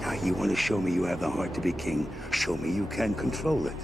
Now, you want to show me you have the heart to be king? Show me you can control it.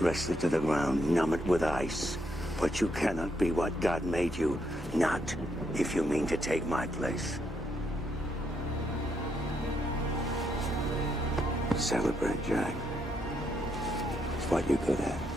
Wrestle it to the ground, numb it with ice. But you cannot be what God made you. Not if you mean to take my place. Celebrate, Jack. It's what you're good at.